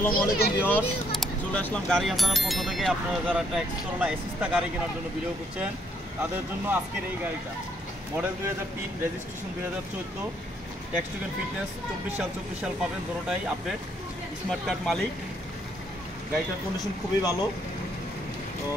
আসসালামু আলাইকুম ভিউয়ার্স। চলে আসলাম গাড়ি আসানোর পক্ষ থেকে। আপনারা যারা একটা এক্সট্রোলা এসিস্তা গাড়ি কেনার জন্য ভিডিও করছেন, তাদের জন্য আজকের এই গাড়িটা। মডেল দুই হাজার তিন, রেজিস্ট্রেশন দুই হাজার চোদ্দ। ট্যাক্স টুকেন ফিটনেস চব্বিশ সাল চব্বিশ সাল পাবেন, দুটোটাই আপডেট স্মার্ট কার্ড মালিক। গাড়িটার কন্ডিশন খুবই ভালো। তো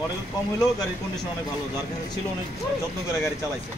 মডেল কম হলেও গাড়ির কন্ডিশন অনেক ভালো। যার কাছে ছিল অনেক যত্ন করে গাড়ি চালাইছে।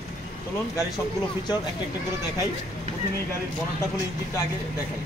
চলুন, গাড়ির সবগুলো ফিচার একটা একটা করে দেখাই। প্রথমে গাড়ির বনারটা খুলে ইঞ্জিনটা আগে দেখাই।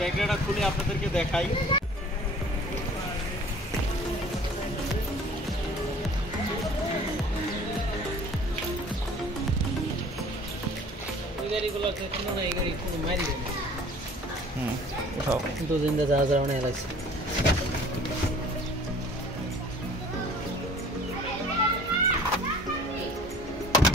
ব্যাগটা খুলে আপনাদেরকে দেখাই। ওই গাড়িগুলোকে কোনো না এই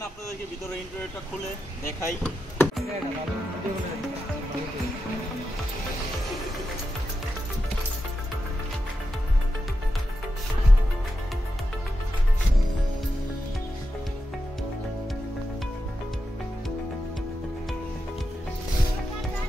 আসেন আপনাদেরকে ভিতরে ইন্টারভিউটা খুলে দেখাই।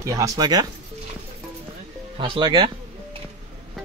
কি হাঁস লাগে? হাঁস লাগে?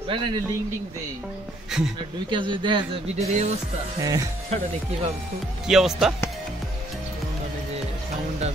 বেটা লিং টিং দেই। আর দুই কাজ যদি দেখা যায় ভিডিওর এই অবস্থা। হ্যাঁ। ওটা দেখি ভাবছ। কি অবস্থা? মানে যে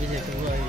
বেশি একটা ভয়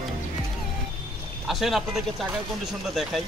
আসেন আপনাদেরকে চাকার কন্ডিশনটা দেখাই।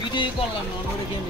ভিডিও করলাম না অন্য গেম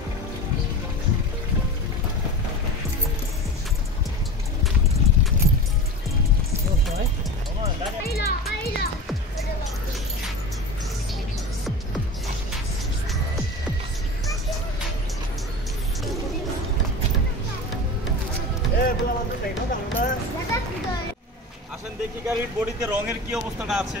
দেখি গাড়ির বডিতে রঙের কি অবস্থাটা আছে?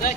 যাই।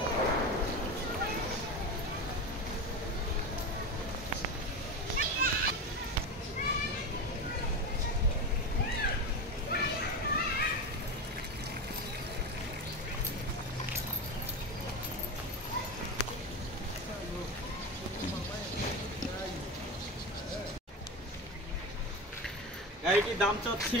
গাড়িটির দাম চাচ্ছি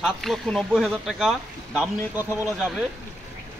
সাত লক্ষ নব্বই হাজার টাকা। দাম নিয়ে কথা বলা যাবে।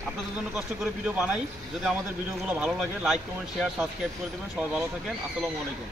আপনাদের জন্য কষ্ট করে ভিডিও বানাই। যদি আমাদের ভিডিওগুলো ভালো লাগে লাইক কমেন্ট শেয়ার সাবস্ক্রাইব করে দেবেন। সবাই ভালো থাকেন। আসসালামু আলাইকুম।